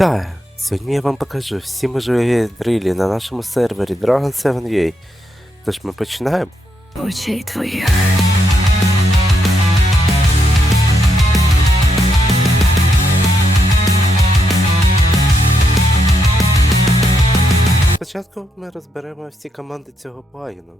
Так, сьогодні я вам покажу всі можливі дрилі на нашому сервері Dragon 7 UA. Тож ми починаємо. очей твоїх. Спочатку ми розберемо всі команди цього плагіну.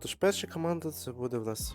Тож перша команда це буде в нас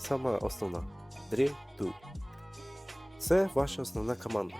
сама основна Drill 2. Це ваша основна команда.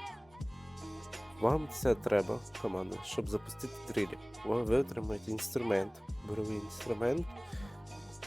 Вам це треба, команда, щоб запустити дрилі. Ви отримаєте інструмент, боровий інструмент.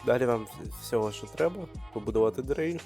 Далі вам всього, що треба, побудувати дриль,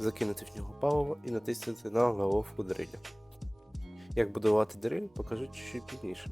закинути в нього паливо і натиснути на головку дриля. Як будувати дриль, покажу чуть пізніше.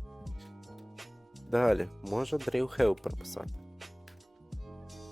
Далі, можна Drill Help прописати.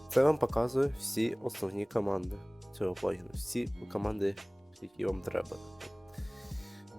Це вам показує всі основні команди цього плагіну, всі команди, які вам треба.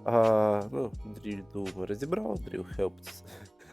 А, ну, Drill Do ми розібрали, Drill Help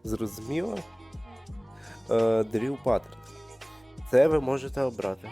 зрозуміло. А, Drill Pattern. Це ви можете обрати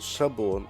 шаблон,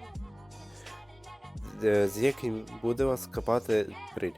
е, з яким буде вас копати дриль.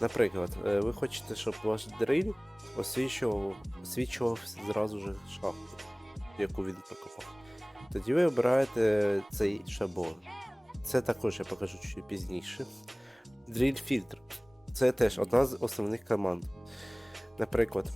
Наприклад, е, ви хочете, щоб ваш дриль освічував, освічував зразу ж шахту, яку він прокопав. Тоді ви обираєте цей шаблон. Це також я покажу чуть пізніше. Drill фільтр. Це теж одна з основних команд. Наприклад,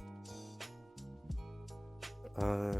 е,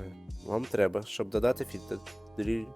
вам треба, щоб додати фільтр Drill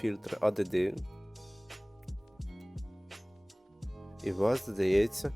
фільтр ADD. І у вас додається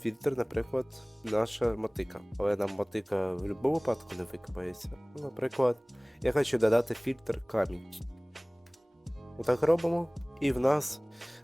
фільтр, наприклад, наша мотика. Але нам мотика в будь-якому випадку не викопається. Наприклад, я хочу додати фільтр камінь. Отак робимо, і в нас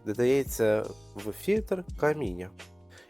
додається в фільтр каміння.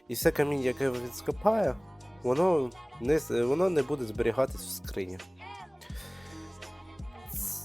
І все каміння, яке він скопає, воно не, воно не буде зберігатись в скрині.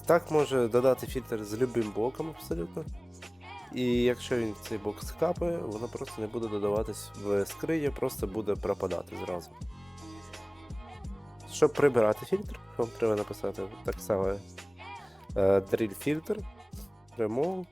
Так може додати фільтр з любим блоком абсолютно. І якщо він цей блок скапає, воно просто не буде додаватись в скрині, просто буде пропадати зразу. Щоб прибирати фільтр, вам треба написати так само drill фільтр, remove,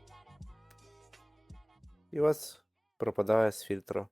і у вас пропадає з фільтра.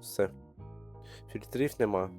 Все. Фільтрів нема.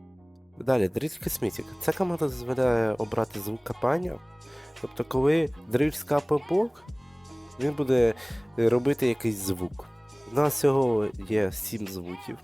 Далі, Drill Cosmetic. Ця команда дозволяє обрати звук капання. Тобто, коли дриль скапає блок, він буде е, робити якийсь звук. У нас всього є 7 звуків.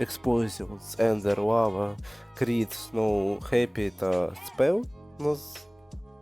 Explosions, Ender, Lava, Crit, Snow, Happy та Spell. У нас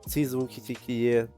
ці звуки тільки є.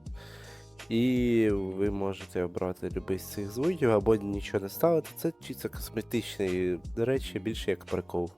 І ви можете обрати любий з цих звуків або нічого не ставити. Це чисто косметичні речі, більше як прикол.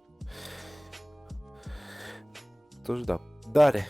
Тож да. Далі.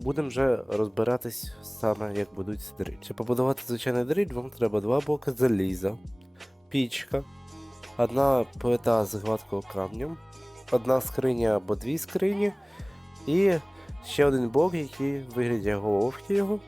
Будемо вже розбиратись саме, як будуть дриль. Щоб побудувати звичайний дриль, вам треба два блоки заліза, пічка, одна плита з гладкого камнем, одна скриня або дві скрині, і ще один блок, який в вигляді головки його.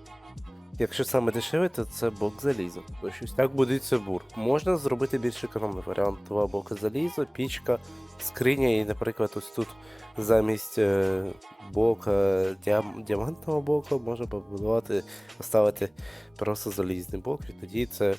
Якщо саме дешевий, то це блок заліза. То щось так буде цибур. Можна зробити більш економний варіант. Два блоки заліза, пічка, скриня, і, наприклад, ось тут замість е, блока діам, діамантного блоку можна побудувати, поставити просто залізний блок, і тоді це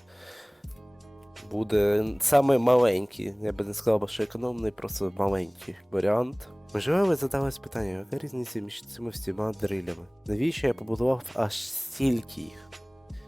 буде саме маленький. Я би не сказав, що економний, просто маленький варіант. Можливо, ви задались питання, яка різниця між цими всіма дрилями? Навіщо я побудував аж стільки їх?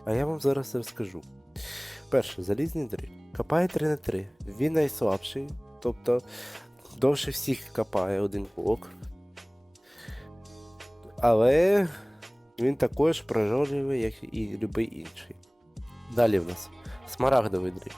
А я вам зараз розкажу. Перше, залізний дриль. Копає 3 на 3. Він найслабший, тобто довше всіх копає один блок. Але він також прожорливий, як і будь-який інший. Далі в нас смарагдовий дріль.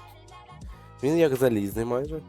Він як залізний майже,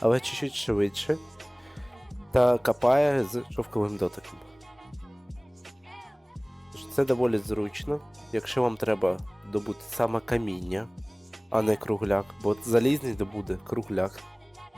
але чуть-чуть швидше. Та копає з шовковим дотиком. Це доволі зручно, якщо вам треба добути саме каміння, а не кругляк, бо залізний добуде кругляк.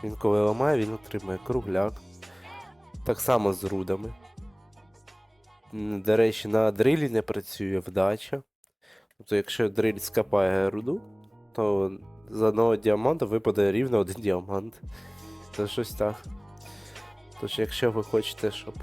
Він коли ламає, він отримує кругляк. Так само з рудами. До речі, на дрилі не працює вдача. Тобто, якщо дриль скопає руду, то з одного діаманта випаде рівно один діамант. Це щось так. Тож, якщо ви хочете, щоб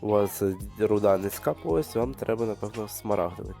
у вас руда не скапувалась, вам треба, напевно, смарагдовий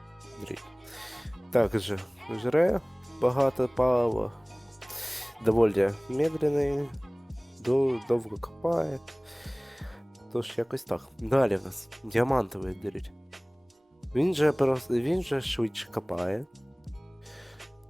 дріль. Також жре багато палива. доволі медленний, дов- довго копає. Тож якось так. Далі в нас діамантовий дріль. Він же він же швидше копає.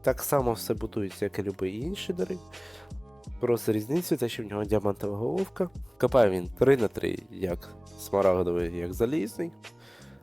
Так само все будується, як і будь-який інший дрель. Просто різниця те, що в нього діамантова головка. Копає він 3 на 3, як смарагдовий, як залізний,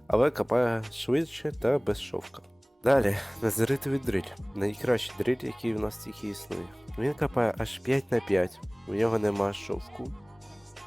але копає швидше та без шовка. Далі, назеритовий дриль. Найкращий дриль, який в нас тільки існує. Він копає аж 5 на 5. У нього нема шовку.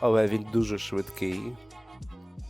Але він дуже швидкий.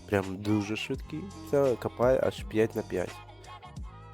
Прям дуже швидкий. Це копає аж 5 на 5.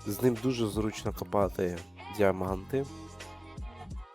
З ним дуже зручно копати діаманти.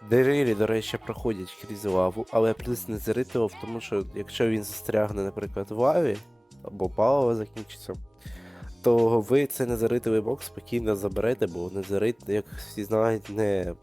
Дерилі, до речі, проходять крізь лаву, але плюс не заритого в тому, що якщо він застрягне, наприклад, в лаві, або паливо закінчиться, то ви цей незаритовий блок спокійно заберете, бо незарит, як всі знають, не,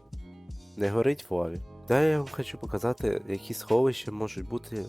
не горить в лаві. Далі я вам хочу показати, які сховища можуть бути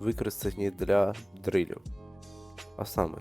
використані для дрилю. А саме,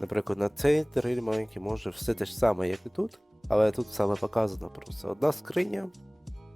наприклад, на цей дриль маленький може все те ж саме, як і тут, але тут саме показано просто одна скриня.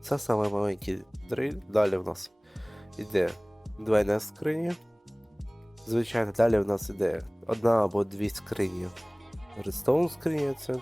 Це саме маленький дриль. Далі в нас іде двойна скриня. Звичайно, далі в нас іде одна або дві скрині. Redstone скриня це.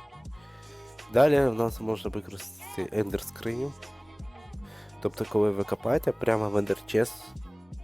Далі в нас можна використати ендер скриню. Тобто, коли ви копаєте, прямо в ендер chest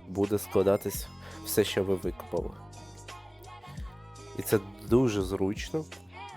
буде складатись все, що ви викопали. І це дуже зручно.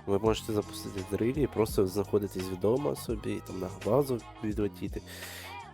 Ви можете запустити дрилі і просто знаходитись вдома собі, там на базу відлетіти.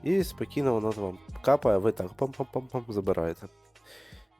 І спокійно воно вам капає, ви так пам-пам-пам-пам забираєте.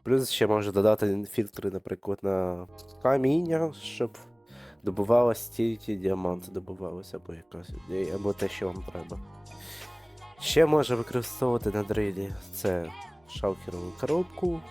Плюс ще може додати фільтри, наприклад, на каміння, щоб добувалось тільки діаманти добувалося, або якась або те, що вам треба. Ще може використовувати на дрилі це шалкерову коробку.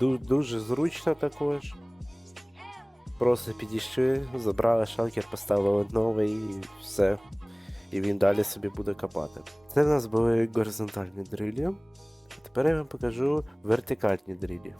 Ду- дуже зручно також. Просто підійшли, забрали шалкер, поставили новий і все. І він далі собі буде копати. Це в нас були горизонтальні дрилі. Тепер я вам покажу вертикальні дрилі.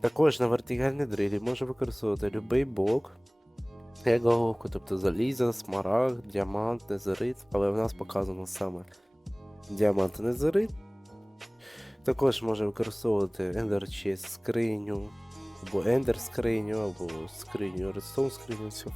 Також на вертикальній дрилі може використовувати будь-який блок, як головку, тобто залізо, смарагд, діамант, незерит, але в нас показано саме діамант незерит. Також може використовувати Chest скриню, або Ender скриню, або скриню, Redstone скриню. Цю.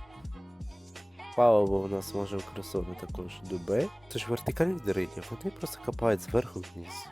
Паливо у нас може використовувати також дубе. Тож вертикальні дрилі, вони просто копають зверху вниз.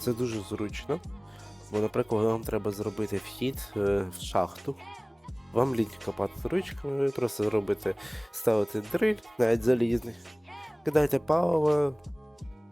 Це дуже зручно. Бо, наприклад, вам треба зробити вхід е, в шахту. Вам лінь копати ручками, ви просто робите, ставите дриль, навіть залізний, кидаєте паливо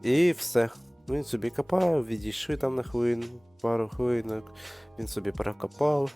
і все. Він собі копав, відійшли там на хвилину, пару хвилинок, він собі перекопав.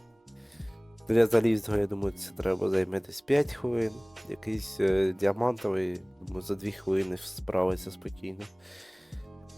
Для залізного, я думаю, це треба займатися 5 хвилин. Якийсь е, діамантовий, думаю, за 2 хвилини справиться спокійно.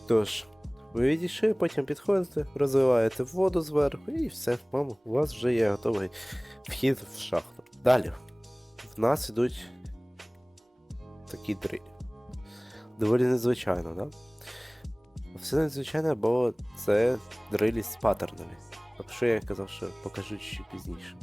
Тож, ви відійшли, потім підходите, розливаєте воду зверху і все, мама, у вас вже є готовий вхід в шахту. Далі. В нас ідуть такі дрилі. Доволі незвичайно, да? Все незвичайне, бо це дрилі з паттернами. Так що я казав, що покажу ще пізніше.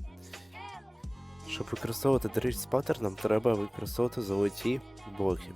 Щоб використовувати дриль з паттерном, треба використовувати золоті блоки.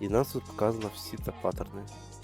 І нас тут показано всі та паттерни.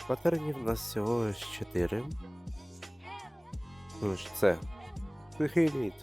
Паттернів у нас всього 4. Ну це сухий лід,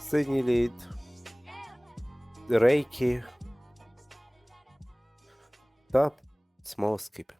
синій лід, рейки та смолоскип.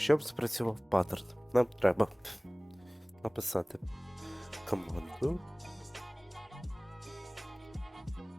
Щоб спрацював паттерн, нам треба написати команду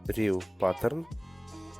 drill pattern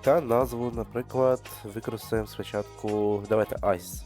та назву, наприклад, використаємо спочатку. Давайте Ice.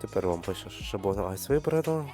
Тепер вам пише, що шаблон Ice вибрано.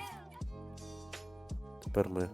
Тепер ми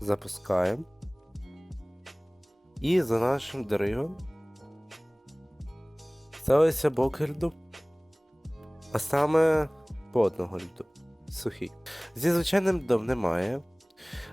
запускаємо. І за нашим деревом ставиться блок льду. А саме по одного льду. Сухий. Зі звичайним льдом немає.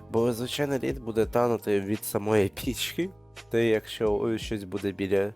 Бо звичайний лід буде танути від самої пічки. Та якщо щось буде біля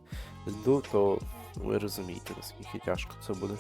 льду, то ви розумієте, наскільки тяжко це буде.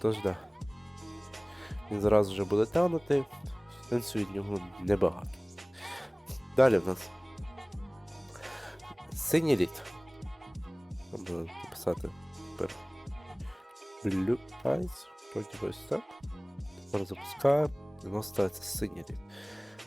Тож да. Він зразу вже буде танути, сенсу від нього небагато. Далі в нас синій лід. Треба написати тепер Blue Eyes. Би ось так. Тепер запускаємо. У нас ставиться синій лід.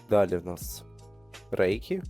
Далі в нас рейки.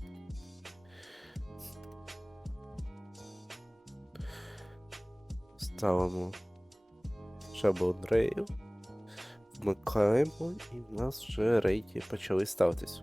Ставимо шаблон рею. Вмикаємо і в нас вже рейки почали ставитись.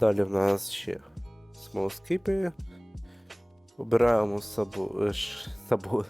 Далі в нас ще смолскипи. Обираємо сабо... е, сабо...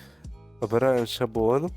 Обираємо шаблон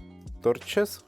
Torches.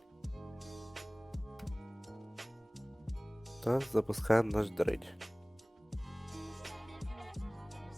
Та запускаємо наш дрель.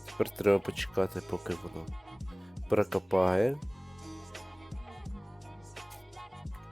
Тепер треба почекати, поки воно прокопає.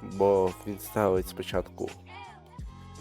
Бо він ставить спочатку.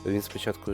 Він спочатку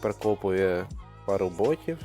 прокопує пару блоків.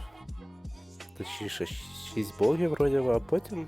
Точніше 6 блоків вроді, а потім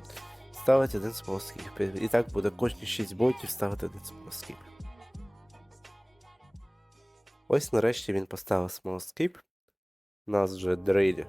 ставить один смолскіп. І так буде кожні 6 блоків ставити один смолскіп. Ось нарешті він поставив смолскіп. У нас вже дриль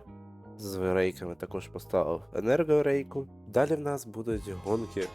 з рейками також поставив енергорейку. Далі в нас будуть гонки.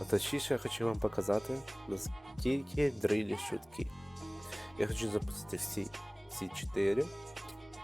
А точніше я хочу вам показати, наскільки дрилі швидкі. Я хочу запустити всі ці 4.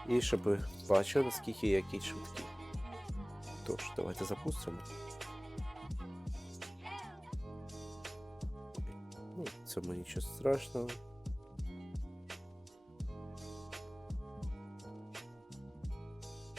І щоб ви бачили, наскільки які швидкі. Тож, давайте запустимо. Цьому нічого страшного.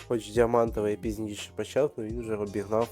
Хоч діамантовий пізніше почав, але він вже обігнав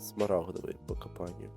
смарагдовий по копанню.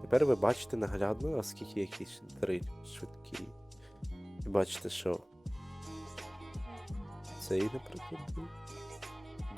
Тепер ви бачите наглядно, наскільки якісь три швидкі. І бачите, що цей, наприклад,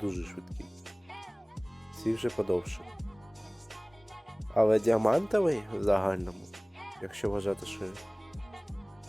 дуже швидкий. Ці вже подовше. Але діамантовий в загальному, якщо вважати, що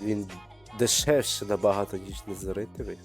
він дешевше набагато, ніж незаритовий,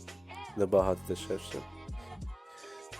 набагато дешевше.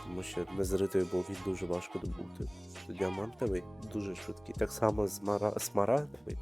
Тому що незаритовий був він дуже важко добути. То діамантовий дуже швидкий. Так само змара... смарагдовий.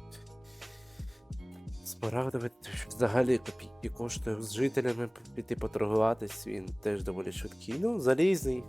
Смарагдовий взагалі копійки коштує з жителями піти поторгуватись, він теж доволі швидкий. Ну, залізний.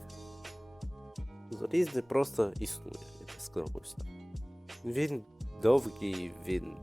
Залізний просто існує, я би сказав так. Він довгий, він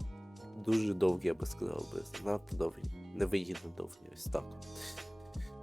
дуже довгий, я би сказав би, занадто довгий. Невигідно довгий, ось так.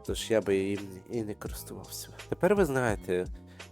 Тож я би їм і не користувався. Тепер ви знаєте,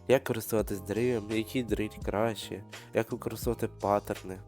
як користуватись дрилем, які дриль краще, як використовувати паттерни,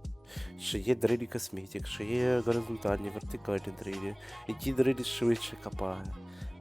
що є дрилі косметик, що є горизонтальні, вертикальні дрилі, які дрилі швидше копає,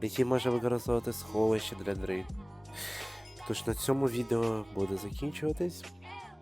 які може використовувати сховище для дриль. Тож на цьому відео буде закінчуватись.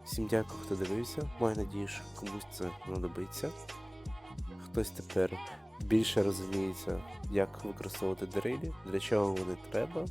Всім дякую, хто дивився. Маю надію, що комусь це знадобиться. Хтось тепер більше розуміється, як використовувати дрилі, для чого вони треба.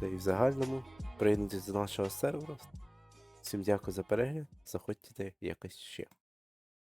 Та й в загальному приєднуйтесь до нашого сервера. Всім дякую за перегляд. Заходьте якось ще.